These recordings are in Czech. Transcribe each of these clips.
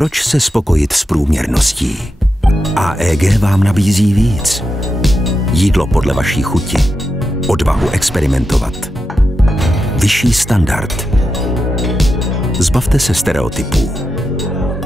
Proč se spokojit s průměrností? AEG vám nabízí víc. Jídlo podle vaší chuti. Odvahu experimentovat. Vyšší standard. Zbavte se stereotypů.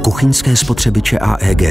Kuchyňské spotřebiče AEG.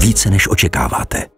Více než očekáváte.